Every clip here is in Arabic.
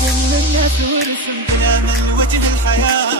كل الناس ورسم يا من وجه الحياة.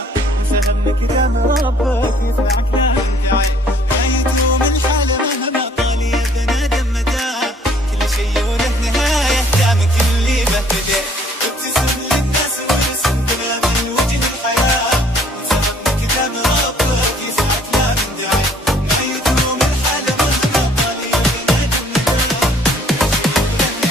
وسهمك دم ربك يسمعك.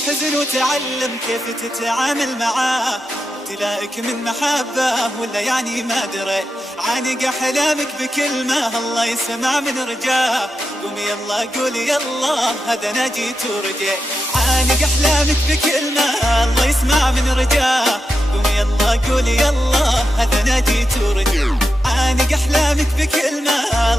الحزن وتعلم كيف تتعامل معاه. تلاقيك من محبة ولا يعني ما دري. عانق أحلامك بكلمة الله يسمع من رجاه قوم يلا قول يلا هذا أنا جيت ورجع عانق أحلامك بكلمة الله يسمع من رجاه قوم يلا قول يلا هذا أنا جيت ورجع عانق أحلامك بكلمة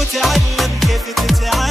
وتعلم كيف تتعلم.